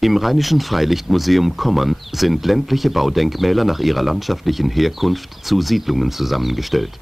Im Rheinischen Freilichtmuseum Kommern sind ländliche Baudenkmäler nach ihrer landschaftlichen Herkunft zu Siedlungen zusammengestellt.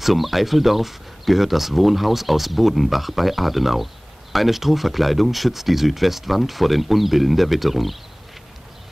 Zum Eifeldorf gehört das Wohnhaus aus Bodenbach bei Adenau. Eine Strohverkleidung schützt die Südwestwand vor den Unbillen der Witterung.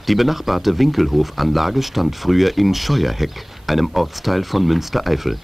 Die benachbarte Winkelhofanlage stand früher in Scheuerheck, einem Ortsteil von Münstereifel.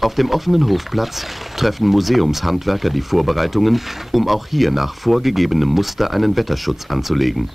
Auf dem offenen Hofplatz treffen Museumshandwerker die Vorbereitungen, um auch hier nach vorgegebenem Muster einen Wetterschutz anzulegen.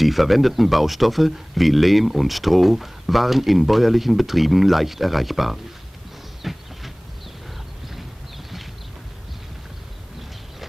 Die verwendeten Baustoffe wie Lehm und Stroh waren in bäuerlichen Betrieben leicht erreichbar.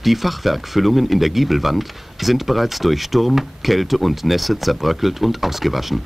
Die Fachwerkfüllungen in der Giebelwand sind bereits durch Sturm, Kälte und Nässe zerbröckelt und ausgewaschen.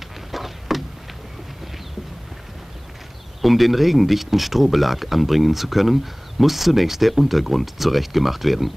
Um den regendichten Strohbelag anbringen zu können, muss zunächst der Untergrund zurechtgemacht werden.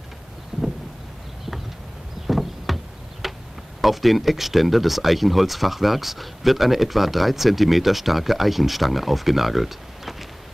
Auf den Eckständer des Eichenholzfachwerks wird eine etwa 3 cm starke Eichenstange aufgenagelt.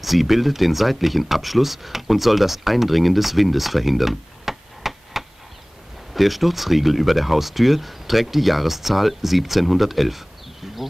Sie bildet den seitlichen Abschluss und soll das Eindringen des Windes verhindern. Der Sturzriegel über der Haustür trägt die Jahreszahl 1711.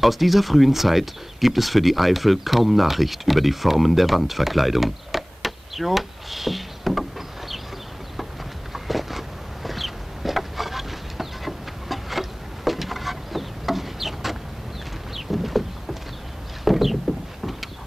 Aus dieser frühen Zeit gibt es für die Eifel kaum Nachricht über die Formen der Wandverkleidung.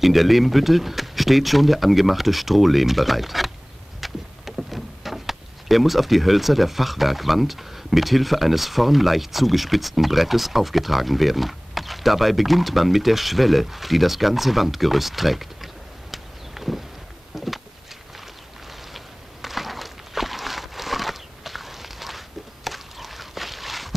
In der Lehmbütte steht schon der angemachte Strohlehm bereit. Er muss auf die Hölzer der Fachwerkwand mit Hilfe eines vorn leicht zugespitzten Brettes aufgetragen werden. Dabei beginnt man mit der Schwelle, die das ganze Wandgerüst trägt.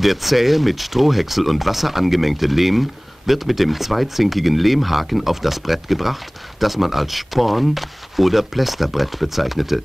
Der zähe, mit Strohhäcksel und Wasser angemengte Lehm wird mit dem zweizinkigen Lehmhaken auf das Brett gebracht, das man als Sporn oder Plästerbrett bezeichnete.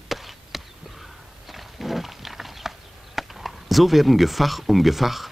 So werden Gefach um Gefach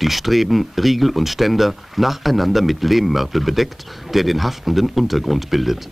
die Streben, Riegel und Ständer nacheinander mit Lehmmörtel bedeckt, der den haftenden Untergrund bildet.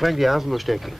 die Haselnussstecke.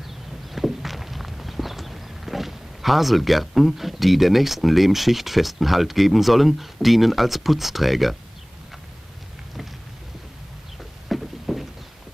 Haselgärten, die der nächsten Lehmschicht festen Halt geben sollen, dienen als Putzträger.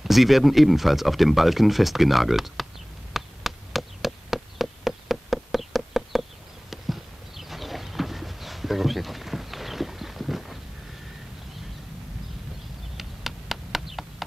Sie werden ebenfalls auf dem Balken festgenagelt.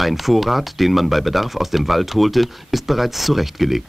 Ein Vorrat, den man bei Bedarf aus dem Wald holte, ist bereits zurechtgelegt.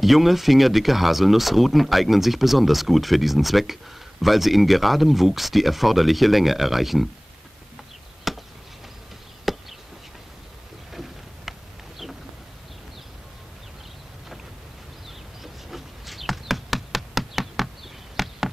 Junge, fingerdicke Haselnussruten eignen sich besonders gut für diesen Zweck, weil sie in geradem Wuchs die erforderliche Länge erreichen.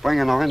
Bring noch in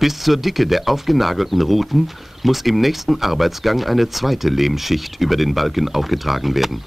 Bis zur Dicke der aufgenagelten Ruten muss im nächsten Arbeitsgang eine zweite Lehmschicht über den Balken aufgetragen werden.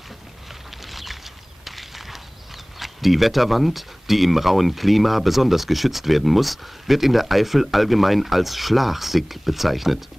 Die Wetterwand, die im rauen Klima besonders geschützt werden muss, wird in der Eifel allgemein als Schlagsick bezeichnet.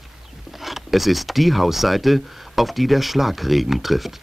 Es ist die Hausseite, auf die der Schlagregen trifft.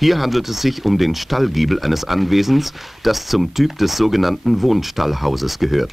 Hier handelt es sich um den Stallgiebel eines Anwesens, das zum Typ des sogenannten Wohnstallhauses gehört.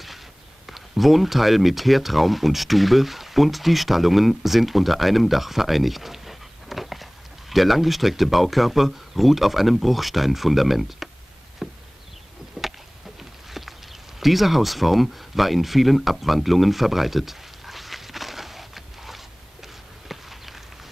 Wohnteil mit Herdraum und Stube und die Stallungen sind unter einem Dach vereinigt. Der langgestreckte Baukörper ruht auf einem Bruchsteinfundament. Diese Hausform war in vielen Abwandlungen verbreitet.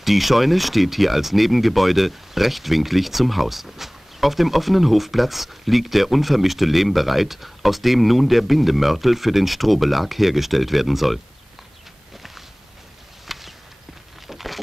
Die Scheune steht hier als Nebengebäude rechtwinklig zum Haus. Auf dem offenen Hofplatz liegt der unvermischte Lehm bereit, aus dem nun der Bindemörtel für den Strohbelag hergestellt werden soll.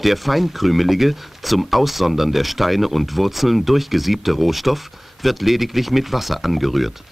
Der feinkrümelige, zum Aussondern der Steine und Wurzeln durchgesiebte Rohstoff wird lediglich mit Wasser angerührt.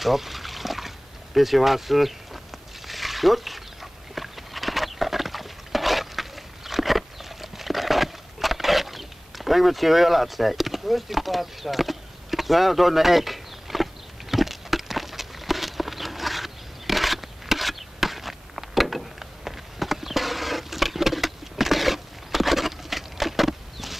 Stopp. Bisschen was. Äh, gut. Bring mir die Rührlatze. Wo ist die Bratstadt? Ja, da in der Ecke.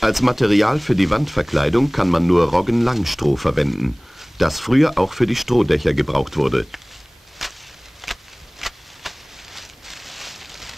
Als Material für die Wandverkleidung kann man nur Roggenlangstroh verwenden, das früher auch für die Strohdächer gebraucht wurde.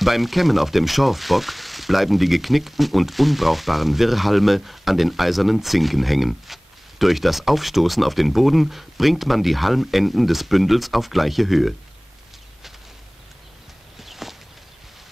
Beim Kämmen auf dem Schorfbock bleiben die geknickten und unbrauchbaren Wirrhalme an den eisernen Zinken hängen. Durch das Aufstoßen auf den Boden bringt man die Halmenden des Bündels auf gleiche Höhe.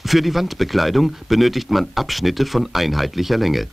Für die Wandbekleidung benötigt man Abschnitte von einheitlicher Länge.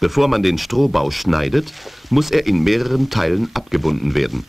Bevor man den Strohbau schneidet, muss er in mehreren Teilen abgebunden werden.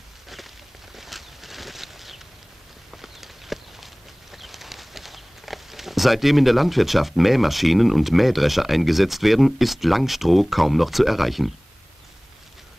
Seitdem in der Landwirtschaft Mähmaschinen und Mähdrescher eingesetzt werden, ist Langstroh kaum noch zu erreichen.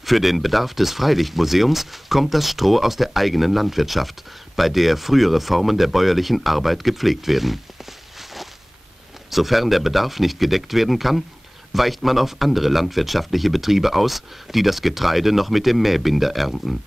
Für den Bedarf des Freilichtmuseums kommt das Stroh aus der eigenen Landwirtschaft, bei der frühere Formen der bäuerlichen Arbeit gepflegt werden. Sofern der Bedarf nicht gedeckt werden kann, weicht man auf andere landwirtschaftliche Betriebe aus, die das Getreide noch mit dem Mähbinder ernten.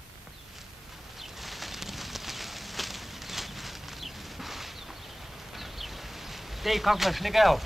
Die kommt mal schnell auf.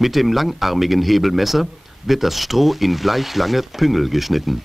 Mit dem langarmigen Hebelmesser wird das Stroh in gleich lange Püngel geschnitten.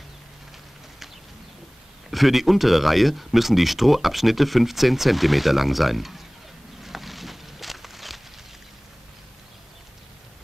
Für die untere Reihe müssen die Strohabschnitte 15 cm lang sein.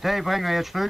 Die bringen wir jetzt schnell.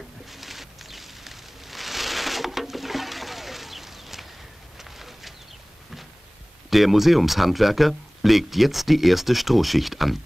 Der Museumshandwerker legt jetzt die erste Strohschicht an.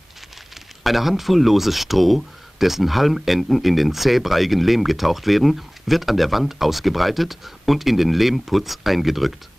Eine Handvoll loses Stroh, dessen Halmenden in den zähbreiigen Lehm getaucht werden, wird an der Wand ausgebreitet und in den Lehmputz eingedrückt.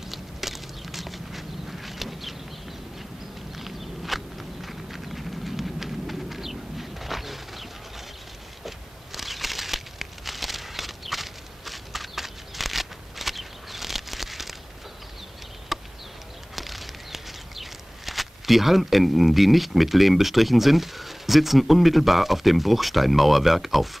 Die Halmenden, die nicht mit Lehm bestrichen sind, sitzen unmittelbar auf dem Bruchsteinmauerwerk auf.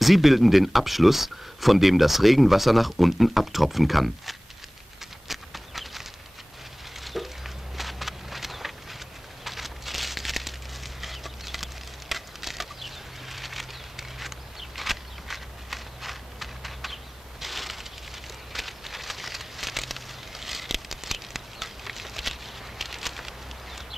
Sie bilden den Abschluss, von dem das Regenwasser nach unten abtropfen kann.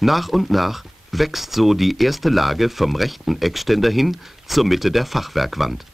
Nach und nach wächst so die erste Lage vom rechten Eckständer hin zur Mitte der Fachwerkwand.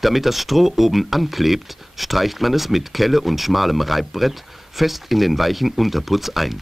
Damit das Stroh oben anklebt, streicht man es mit Kelle und schmalem Reibbrett fest in den weichen Unterputz ein.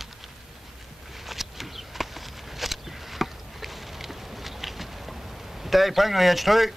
Die bringen wir jetzt schnell.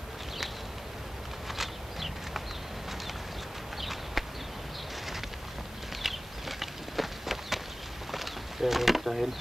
Dahin.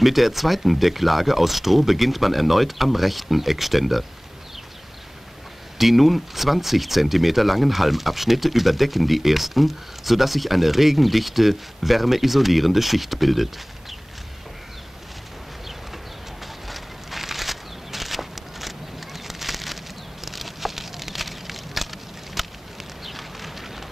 Mit der zweiten Decklage aus Stroh beginnt man erneut am rechten Eckständer. Die nun 20 cm langen Halmabschnitte überdecken die ersten, sodass sich eine regendichte, wärmeisolierende Schicht bildet.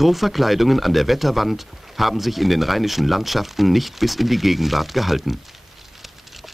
Strohverkleidungen an der Wetterwand haben sich in den rheinischen Landschaften nicht bis in die Gegenwart gehalten.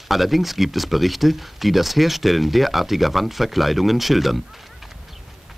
Allerdings gibt es Berichte, die das Herstellen derartiger Wandverkleidungen schildern.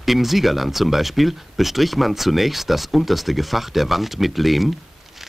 Im Siegerland zum Beispiel bestrich man zunächst das unterste Gefach der Wand mit Lehm,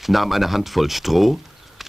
nahm eine Handvoll Stroh,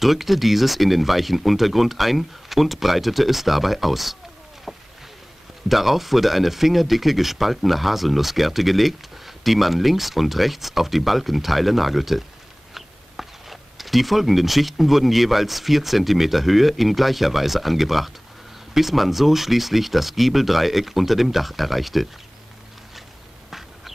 drückte dieses in den weichen Untergrund ein und breitete es dabei aus. Darauf wurde eine fingerdicke gespaltene Haselnussgerte gelegt, die man links und rechts auf die Balkenteile nagelte. Die folgenden Schichten wurden jeweils 4 cm Höhe in gleicher Weise angebracht, bis man so schließlich das Giebeldreieck unter dem Dach erreichte.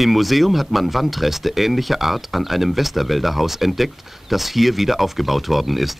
Im Museum hat man Wandreste ähnlicher Art an einem Westerwälder entdeckt, das hier wieder aufgebaut worden ist.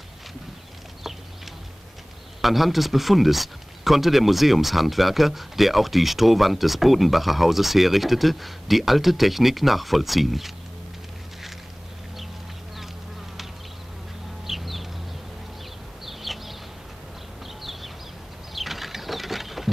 Anhand des Befundes konnte der Museumshandwerker, der auch die Strohwand des Bodenbacher Hauses herrichtete, die alte Technik nachvollziehen.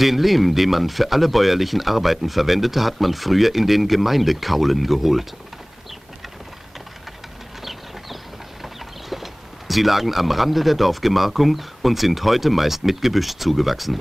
Den Lehm, den man für alle bäuerlichen Arbeiten verwendete, hat man früher in den Gemeindekaulen geholt. Sie lagen am Rande der Dorfgemarkung und sind heute meist mit Gebüsch zugewachsen.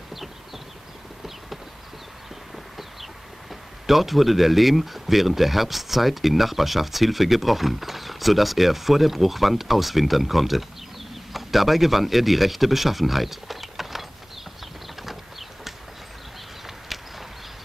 Dort wurde der Lehm während der Herbstzeit in Nachbarschaftshilfe gebrochen, sodass er vor der Bruchwand auswintern konnte. Dabei gewann er die rechte Beschaffenheit.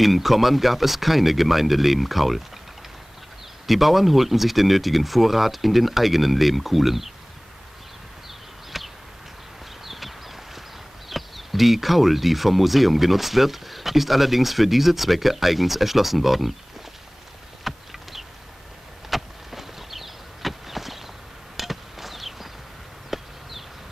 In Kommern gab es keine Gemeindelehmkaul. Die Bauern holten sich den nötigen Vorrat in den eigenen Lehmkuhlen. Die Kaul, die vom Museum genutzt wird, ist allerdings für diese Zwecke eigens erschlossen worden.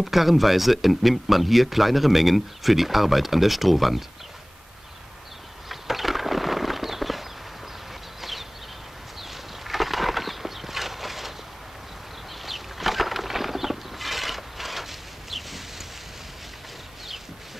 Schubkarrenweise entnimmt man hier kleinere Mengen für die Arbeit an der Strohwand.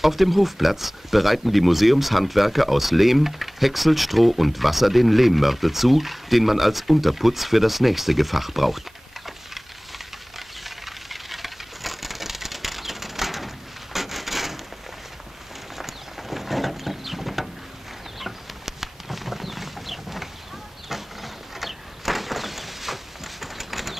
Auf dem Hofplatz bereiten die Museumshandwerker aus Lehm, Häckselstroh und Wasser den Lehmmörtel zu, den man als Unterputz für das nächste Gefach braucht.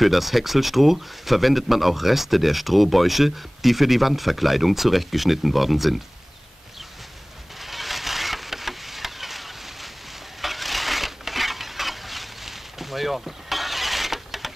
Für das Häckselstroh verwendet man auch Reste der Strohbäusche, die für die Wandverkleidung zurechtgeschnitten worden sind.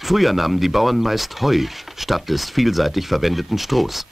Früher nahmen die Bauern meist Heu statt des vielseitig verwendeten Strohs.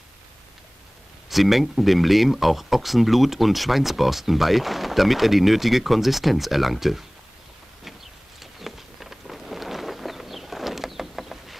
Sie mengten dem Lehm auch Ochsenblut und Schweinsborsten bei, damit er die nötige Konsistenz erlangte.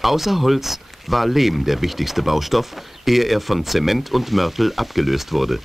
Außer Holz war Lehm der wichtigste Baustoff, ehe er von Zement und Mörtel abgelöst wurde.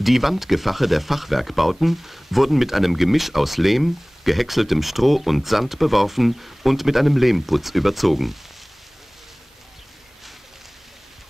Die Wandgefache der Fachwerkbauten wurden mit einem Gemisch aus Lehm, gehäckseltem Stroh und Sand beworfen und mit einem Lehmputz überzogen.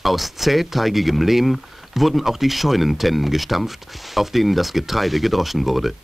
Aus zähteigigem Lehm wurden auch die Scheunentennen gestampft, auf denen das Getreide gedroschen wurde.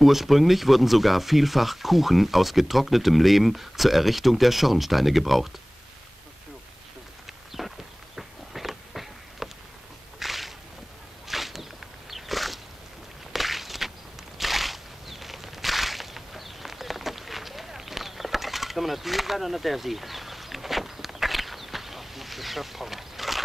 Ursprünglich wurden sogar vielfach Kuchen aus getrocknetem Lehm zur Errichtung der Schornsteine gebraucht. Kann man natürlich sein oder der Sie?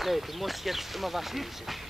Nee, du musst jetzt immer was gießen.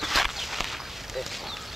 Das lassen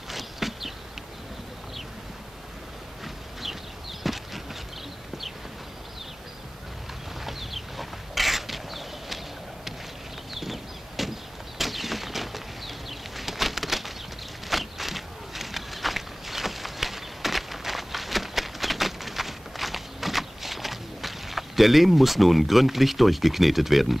Der Lehm muss nun gründlich durchgeknetet werden.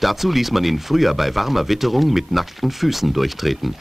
Dazu ließ man ihn früher bei warmer Witterung mit nackten Füßen durchtreten.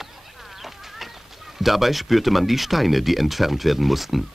Dabei spürte man die Steine, die entfernt werden mussten.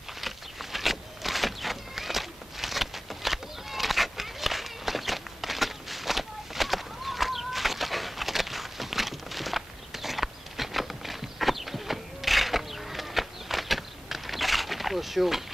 Lass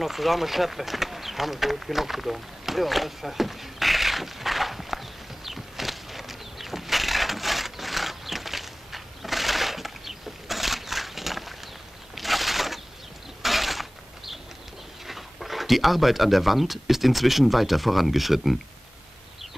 noch zusammen scheppen. Haben wir gut genug getan. Ja, das ist fertig. Die Arbeit an der Wand ist inzwischen weiter vorangeschritten.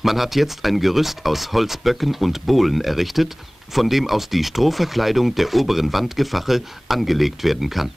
Man hat jetzt ein Gerüst aus Holzböcken und Bohlen errichtet, von dem aus die Strohverkleidung der oberen Wandgefache angelegt werden kann.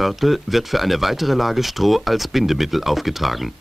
Lehmmörtel wird für eine weitere Lage Stroh als Bindemittel aufgetragen.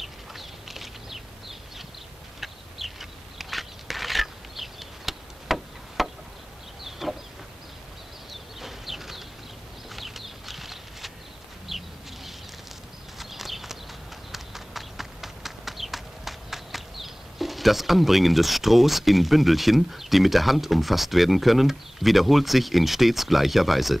Das Anbringen des Strohs in Bündelchen, die mit der Hand umfasst werden können, wiederholt sich in stets gleicher Weise.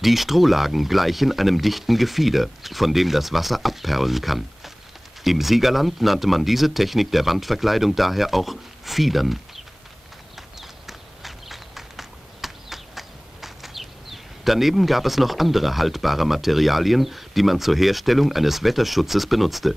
Die Strohlagen gleichen einem dichten Gefieder, von dem das Wasser abperlen kann. Im Siegerland nannte man diese Technik der Wandverkleidung daher auch Fiedern. Daneben gab es noch andere haltbare Materialien, die man zur Herstellung eines Wetterschutzes benutzte.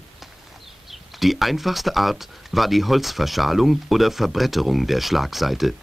Die einfachste Art war die Holzverschalung oder Verbretterung der Schlagseite.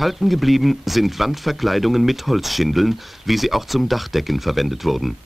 Erhalten geblieben sind Wandverkleidungen mit Holzschindeln, wie sie auch zum Dachdecken verwendet wurden.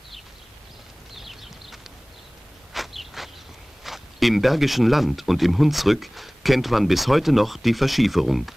Im Bergischen Land und im Hunsrück kennt man bis heute noch die Verschieferung.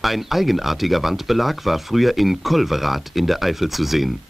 Ein eigenartiger Wandbelag war früher in Kolverath in der Eifel zu sehen.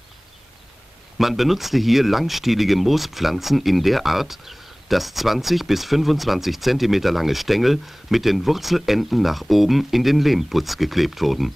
Man benutzte hier langstielige Moospflanzen in der Art, dass 20 bis 25 cm lange Stängel mit den Wurzelenden nach oben in den Lehmputz geklebt wurden.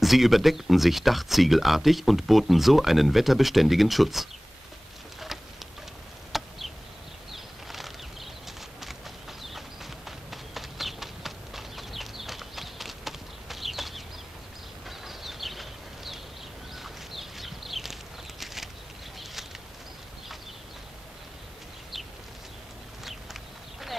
Sie überdeckten sich dachziegelartig und boten so einen wetterbeständigen Schutz.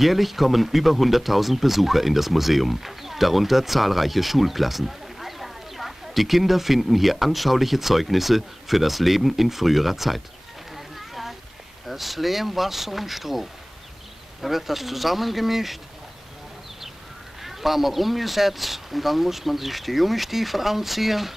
Jährlich kommen über 100.000 Besucher in das Museum, darunter zahlreiche Schulklassen. Die Kinder finden hier anschauliche Zeugnisse für das Leben in früherer Zeit. Das Lehm, Wasser und Stroh. Da wird das zusammengemischt, ein paar Mal umgesetzt und dann muss man sich die Jungenstiefel anziehen.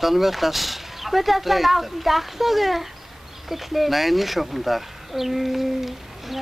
Dann wird das Wird das dann auf dem Dach so ge geklebt? Nein, nicht auf dem Dach. Mm.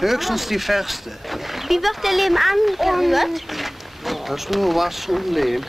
Höchstens die Ferste. Wie wird der Lehm angerührt? Das ist nur Wasser und Lehm.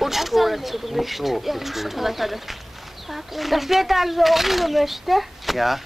Und Stroh dazu gemischt. Das wird dann so umgemischt, ne? Ja,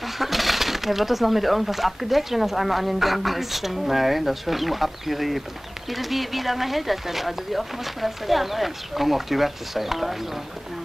Ja, wird das noch mit irgendwas abgedeckt, wenn das einmal an den Wänden ist? Nein, das wird nur abgerieben. Wie, wie, wie lange hält das denn? Also wie oft muss man das denn erneuern? Komm auf die Wetterseite ein.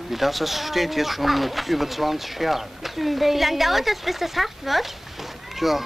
Wie das ist, steht jetzt schon mit über 20 Jahren. Wie lange dauert das, bis das hart wird? Tja,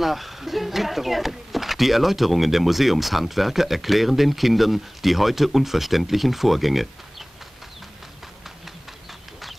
nach Witterung. Die Erläuterungen der Museumshandwerker erklären den Kindern die heute unverständlichen Vorgänge.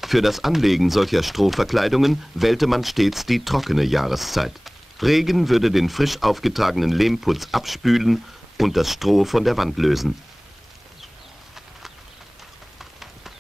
Für das Anlegen solcher Strohverkleidungen wählte man stets die trockene Jahreszeit. Regen würde den frisch aufgetragenen Lehmputz abspülen und das Stroh von der Wand lösen.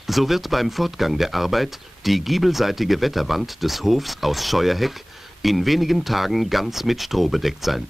So wird beim Fortgang der Arbeit die giebelseitige Wetterwand des Hofs aus Scheuerheck in wenigen Tagen ganz mit Stroh bedeckt sein.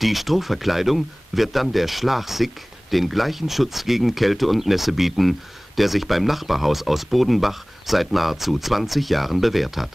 Die Strohverkleidung wird dann der Schlagsick den gleichen Schutz gegen Kälte und Nässe bieten, der sich beim Nachbarhaus aus Bodenbach seit nahezu 20 Jahren bewährt hat.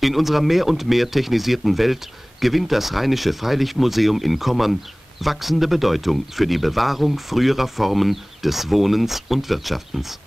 In unserer mehr und mehr technisierten Welt gewinnt das Rheinische Freilichtmuseum in Kommern wachsende Bedeutung für die Bewahrung früherer Formen des Wohnens und Wirtschaftens.